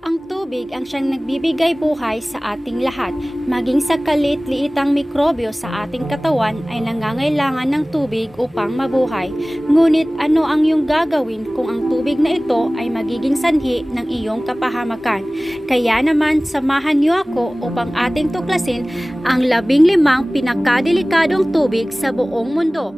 Ang tubig ang siyang nagbibigay buhay sa ating lahat. Maging sa kalit-liitang mikrobyo sa ating katawan ay nangangailangan ng tubig upang mabuhay. Ngunit ano ang iyong gagawin kung ang tubig na ito ay magiging sanhi ng iyong kapahamakan? Kaya naman samahan niyo ako upang ating tuklasin ang labing limang pinakadelikadong tubig sa buong mundo.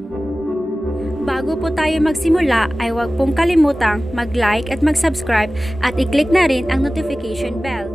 Bago po tayo magsimula ay huwag pong kalimutang mag-like at mag-subscribe at i-click na rin ang notification bell.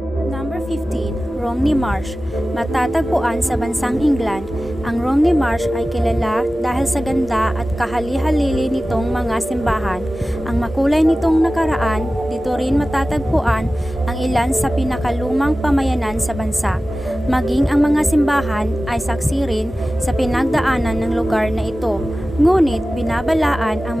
Number 15, Romney Marsh. Matatagpuan sa bansang England. Ang Romney Marsh ay kilala dahil sa ganda at kahali-halili nitong mga simbahan. Ang makulay nitong nakaraan, dito rin matatagpuan ang ilan sa pinakalumang pamayanan sa bansa. Maging ang mga simbahan ay saksi rin sa pinagdaanan ng lugar na ito. Ngunit binabalaan ang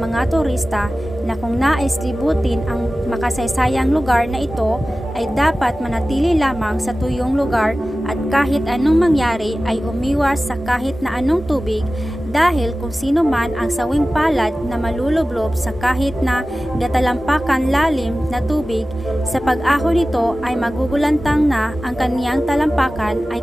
mga turista na kung nais libutin ang makasaysayang lugar na ito ay dapat manatili lamang sa tuyong lugar at kahit anong mangyari ay umiwas sa kahit na anong tubig dahil kung sino man ang sawing palad na malulublob sa kahit na gatalampakan lalim na tubig, sa pag-aho nito ay magugulantang na ang kaniyang talampakan ay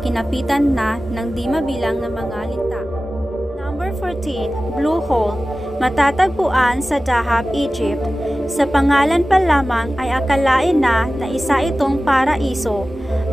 kinapitan na ng di mabilang na mga litrato. 19, Blue Hole, matatagpuan sa Dahab, Egypt. Sa pangalan pa lamang ay akalain na na isa itong paraiso,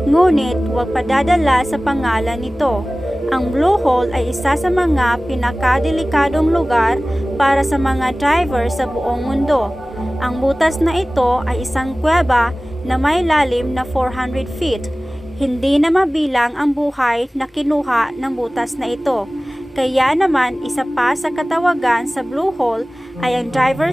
ngunit huwag padadala sa pangalan nito. Ang Blue Hole ay isa sa mga pinakadelikadong lugar para sa mga diver sa buong mundo. Ang butas na ito ay isang kuweba na may lalim na 400 feet. Hindi na mabilang ang buhay na kinuha ng butas na ito. Kaya naman isa pa sa katawagan sa Blue Hole ay ang Diver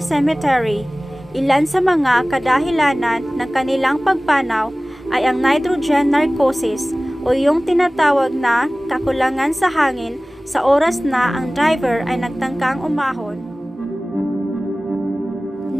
Cemetery. Ilan sa mga kadahilanan ng kanilang pagpanaw ay ang nitrogen narcosis o yung tinatawag na kakulangan sa hangin sa oras na ang driver ay nagtangkang umahon.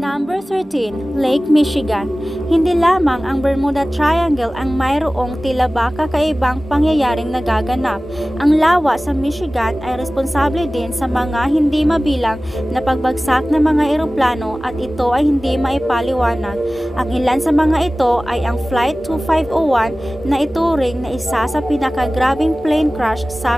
Number 13, Lake Michigan. Hindi lamang ang Bermuda Triangle ang mayroong tila ba kakaibang pangyayaring nagaganap. Ang lawa sa Michigan ay responsable din sa mga hindi mabilang na pagbagsak ng mga eroplano at ito ay hindi maipaliwanag. Ang ilan sa mga ito ay ang Flight 2501 na ituring na isa sa pinakagrabing plane crash sa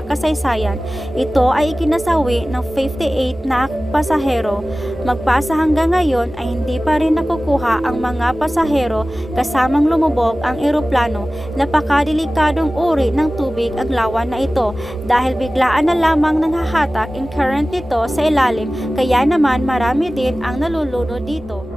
kasaysayan. Ito ay ikinasawi ng 58 na pasahero. Magpasa hanggang ngayon ay hindi pa rin nakukuha ang mga pasahero kasamang lumubog ang eroplano. Napakadelikadong uri ng tubig ang lawa na ito dahil biglaan na lamang nanghahatak ang current nito sa ilalim kaya naman marami din ang nalulunod dito.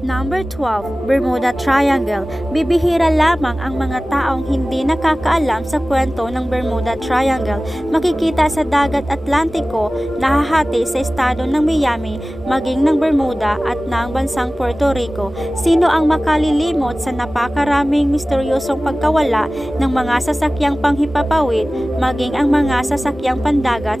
Number 12, Bermuda Triangle. Bibihira lamang ang mga taong hindi nakakaalam sa kwento ng Bermuda Triangle. Makikita sa dagat Atlantiko, nahahati sa estado ng Miami, maging ng Bermuda ng bansang Puerto Rico. Sino ang makalilimot sa napakaraming misteryosong pagkawala ng mga sasakyang panghipapawid, maging ang mga sasakyang pandagat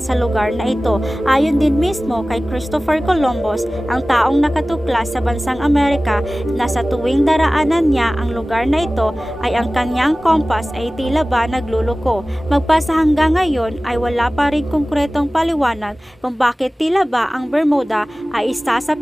sa lugar na ito. Ayon din mismo kay Christopher Columbus, ang taong nakatuklas sa bansang Amerika na sa tuwing daraanan niya ang lugar na ito ay ang kanyang kompas ay tila ba nagluluko. Magpasa hanggang ngayon ay wala pa rin konkretong paliwanag kung bakit tila ba ang Bermuda ay isa sa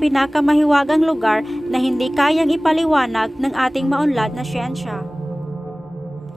pinakamahiwagang lugar na hindi kayang ipaliwanag ng ating maunlad na siyensya.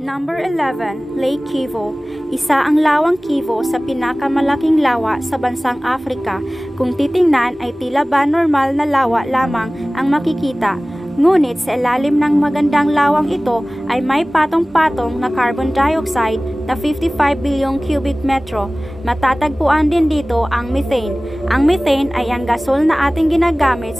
Number 11, Lake Kivu. Isa ang lawang Kivu sa pinakamalaking lawa sa bansang Afrika. Kung titingnan ay tila ba normal na lawa lamang ang makikita. Ngunit sa ilalim ng magandang lawang ito ay may patong-patong na carbon dioxide na 55 bilyong cubic metro. Matatagpuan din dito ang methane. Ang methane ay ang gasol na ating ginagamit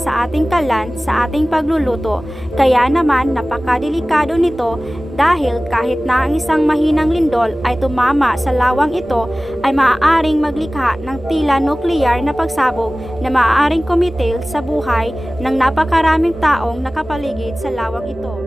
sa ating kalan sa ating pagluluto. Kaya naman napakadelikado nito dahil kahit na ang isang mahinang lindol ay tumama sa lawang ito ay maaaring maglikha ng tila nuklear na pagsabog na maaaring kumitil sa buhay ng napakaraming taong nakapaligid sa lawang ito.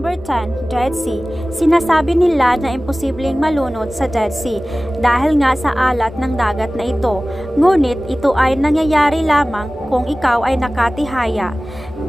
Number 10, Dead Sea. Sinasabi nila na imposibleng malunod sa Dead Sea dahil nga sa alat ng dagat na ito. Ngunit ito ay nangyayari lamang kung ikaw ay nakatihaya.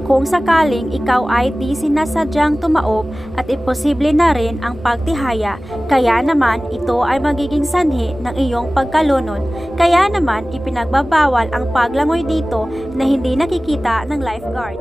Kung sakaling ikaw ay di sinasadyang tumaob at imposible na rin ang pagtihaya, kaya naman ito ay magiging sanhi ng iyong pagkalunod. Kaya naman ipinagbabawal ang paglangoy dito na hindi nakikita ng lifeguard.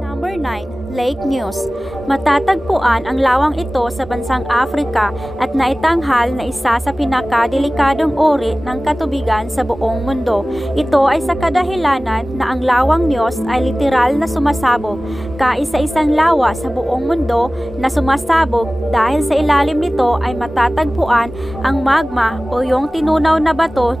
Number 9, Lake News. Matatagpuan ang lawang ito sa bansang Afrika at naitanghal na isa sa pinakadelikadong uri ng katubigan sa buong mundo. Ito ay sa kadahilanan na ang lawang News ay literal na sumasabog, kaisa-isang lawa sa buong mundo na sumasabog dahil sa ilalim nito ay matatagpuan ang magma o yung tinunaw na bato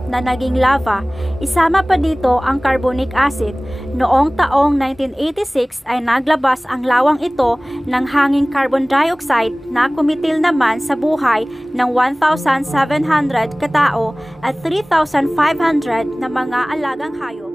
na naging lava. Isama pa dito ang carbonic acid. Noong taong 1986 ay naglabas ang lawang ito ng hanging carbon dioxide na kumitil naman sa buhay ng 1,700 katao at 3,500 na mga alagang hayop.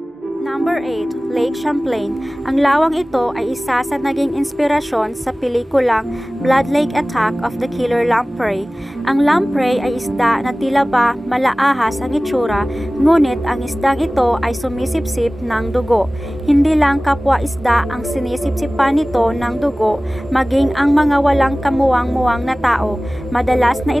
Number 8, Lake Champlain. Ang lawang ito ay isa sa naging inspirasyon sa pelikulang Blood Lake Attack of the Killer Lamprey. Ang lamprey ay isda na tila ba malaahas ang itsura, ngunit ang isdang ito ay sumisipsip ng dugo. Hindi lang kapwa isda ang sinisipsipan nito ng dugo, maging ang mga walang kamuwang-muwang na tao. Madalas na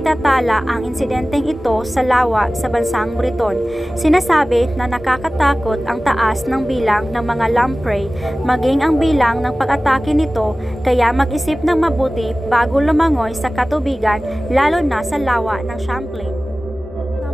itatala ang insidenteng ito sa lawa sa bansang Briton. Sinasabi na nakakatakot ang taas taas ng bilang ng mga lamprey, maging ang bilang ng pag-atake nito, kaya mag-isip ng mabuti bago lumangoy sa katubigan lalo na sa lawa ng Champlain.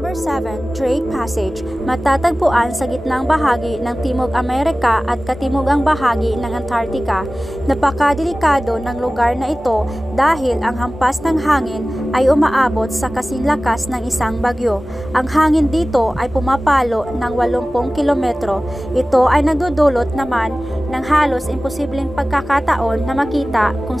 Number 7, Drake Passage. Matatagpuan sa gitnang bahagi ng Timog Amerika at katimugang bahagi ng Antarctica. Napakadelikado ng lugar na ito dahil ang hampas ng hangin ay umaabot sa kasing lakas ng isang bagyo. Ang hangin dito ay pumapalo ng 80 kilometro. Ito ay nagdudulot naman ng halos imposibleng pagkakataon na makita kung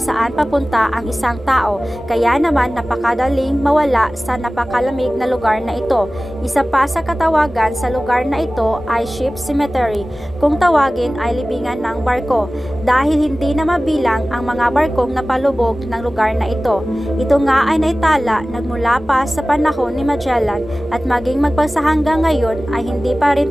saan papunta ang isang tao. Kaya naman napakadaling mawala sa napakalamig na lugar na ito ito. Isa pa sa katawagan sa lugar na ito ay ship cemetery, kung tawagin ay libingan ng barko, dahil hindi na mabilang ang mga barkong napalubog ng lugar na ito. Ito nga ay naitala nagmula pa sa panahon ni Magellan at maging magpagsahanggang ngayon ay hindi pa rin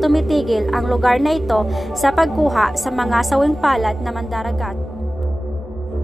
tumitigil ang lugar na ito sa pagkuha sa mga sawing palad na mandaragat.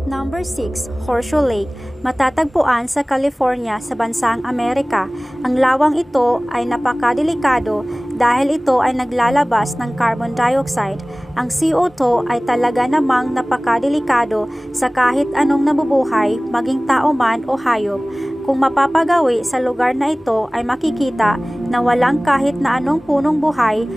Number 6, Horseshoe Lake. Matatagpuan sa California sa bansang Amerika. Ang lawang ito ay napakadelikado dahil ito ay naglalabas ng carbon dioxide. Ang CO2 ay talaga namang napakadelikado sa kahit anong nabubuhay, maging tao man o hayop. Kung mapapagawi sa lugar na ito ay makikita na walang kahit na anong punong buhay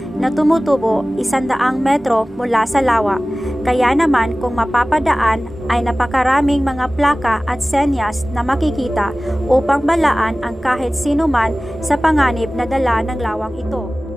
na tumutubo isandaang metro mula sa lawa. Kaya naman kung mapapadaan ay napakaraming mga plaka at senyas na makikita upang balaan ang kahit sino man sa panganib na dala ng lawang ito.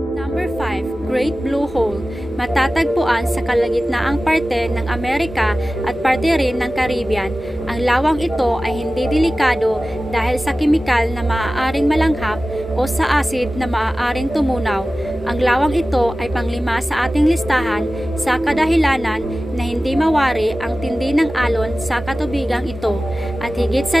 Number 5, Great Blue Hole. Matatagpuan sa kalagitnaang parte ng Amerika at parte rin ng Caribbean. Ang lawang ito ay hindi delikado dahil sa kimikal na maaaring malanghap o sa acid na maaaring tumunaw. Ang lawang ito ay panglima sa ating listahan sa kadahilanan na hindi mawari ang tindi ng alon sa katubigang ito. At higit sa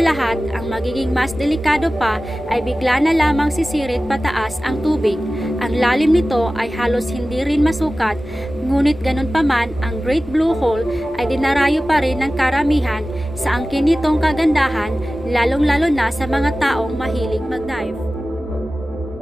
lahat, ang magiging mas delikado pa ay bigla na lamang sisirit pataas ang tubig. Ang lalim nito ay halos hindi rin masukat, ngunit ganun pa man ang Great Blue Hole ay dinarayo pa rin ng karamihan sa angkin nitong kagandahan, lalong-lalo na sa mga taong mahilig mag-dive.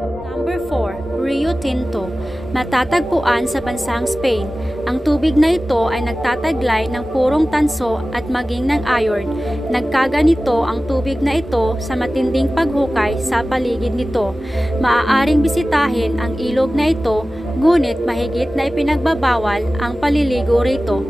Number 4, Rio Tinto. Matatagpuan sa bansang Spain. Ang tubig na ito ay nagtataglay ng purong tanso at maging ng iron. Nagkaganito ang tubig na ito sa matinding paghukay sa paligid nito. Maaaring bisitahin ang ilog na ito, ngunit mahigit na ipinagbabawal ang paliligo rito.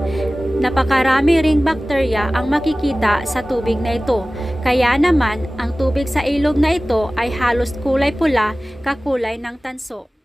Napakarami ring bakterya ang makikita sa tubig na ito. Kaya naman, ang tubig sa ilog na ito ay halos kulay pula kakulay ng tanso.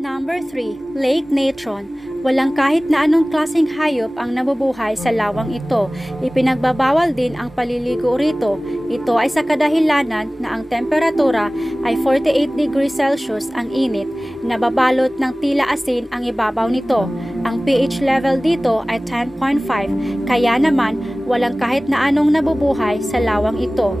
Number 3, Lake Natron. Walang kahit na anong klaseng hayop ang nabubuhay sa lawang ito. Ipinagbabawal din ang paliligo rito. Ito ay sa kadahilanan na ang temperatura ay 48 degrees Celsius ang init. Nababalot ng tila asin ang ibabaw nito. Ang pH level dito ay 10.5. Kaya naman, walang kahit na anong nabubuhay sa lawang ito.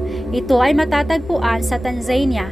Ito ay matatagpuan sa Tanzania.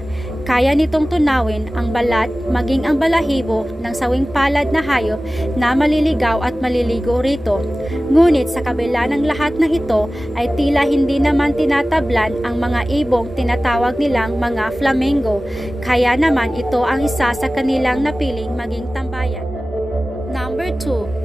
Kaya nitong tunawin ang balat maging ang balahibo ng sawing palad na hayop na maliligaw at maliligo rito. Ngunit sa kabila ng lahat ng ito ay tila hindi naman tinatablan ang mga ibong tinatawag nilang mga flamingo. Kaya naman ito ang isa sa kanilang napiling maging tambayan.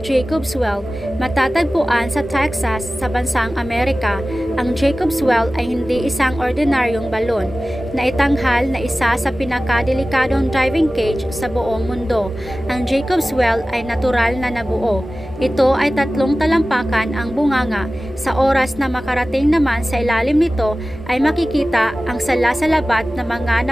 Number 2, 2. Jacob's Well Matatagpuan sa Texas sa bansang Amerika, ang Jacob's Well ay hindi isang ordinaryong balon na itanghal na isa sa pinakadelikadong diving cage sa buong mundo. Ang Jacob's Well ay natural na nabuo. Ito ay tatlong talampakan ang bunganga. Sa oras na makarating naman sa ilalim nito ay makikita ang salasalabat na mga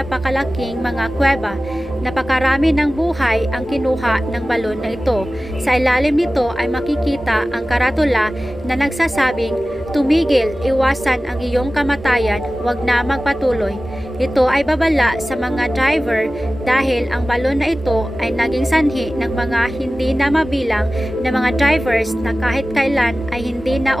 napakalaking mga kuweba. Napakarami ng buhay ang kinuha ng balon na ito. Sa ilalim nito ay makikita ang karatula na nagsasabing, Tumigil, iwasan ang iyong kamatayan, huwag na magpatuloy. Ito ay babala sa mga driver dahil ang balon na ito ay naging sanhi ng mga hindi na mabilang na mga drivers na kahit kailan ay hindi na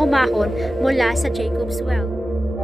umahon mula sa Jacob's Well.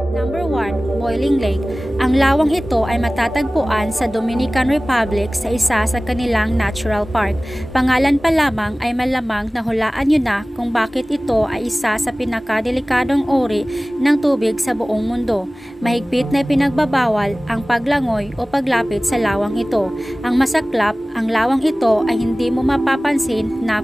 Number 1, Boiling Lake. Ang lawang ito ay matatagpuan sa Dominican Republic sa isa sa kanilang natural park. Pangalan pa lamang ay malamang na hulaan nyo na kung bakit ito ay isa sa pinakadelikadong uri ng tubig sa buong mundo. Mahigpit na pinagbabawal ang paglangoy o paglapit sa lawang ito. Ang masaklap, ang lawang ito ay hindi mo mapapansin na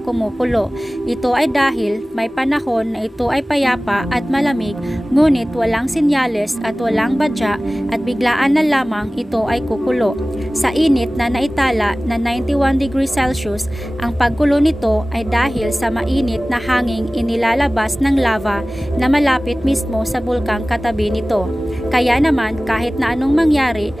kumukulo. Ito ay dahil may panahon na ito ay payapa at malamig ngunit walang sinyal senyales at walang badya at biglaan na lamang ito ay kukulo. Sa init na naitala na 91 degrees Celsius, ang pagkulo nito ay dahil sa mainit na hanging inilalabas ng lava na malapit mismo sa bulkang katabi nito. Kaya naman kahit na anong mangyari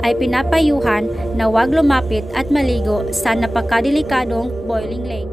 ay pinapayuhan na huwag lumapit at maligo sa napakadelikadong boiling lake.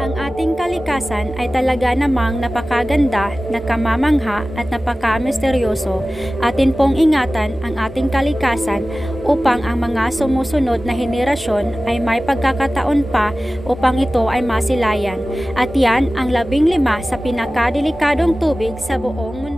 Ang ating kalikasan ay talaga namang napakaganda, nakamamangha at napaka-misteryoso. Atin pong ingatan ang ating kalikasan upang ang mga sumusunod na henerasyon ay may pagkakataon pa upang ito ay masilayan. At yan ang labing lima sa pinakadelikadong tubig sa buong mundo.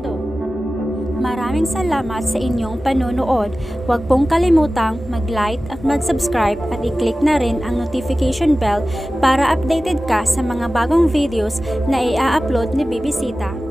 Maraming salamat sa inyong panunood. Huwag pong kalimutang mag-like at mag-subscribe at i-click na rin ang notification bell para updated ka sa mga bagong videos na i-upload ni Bibisita.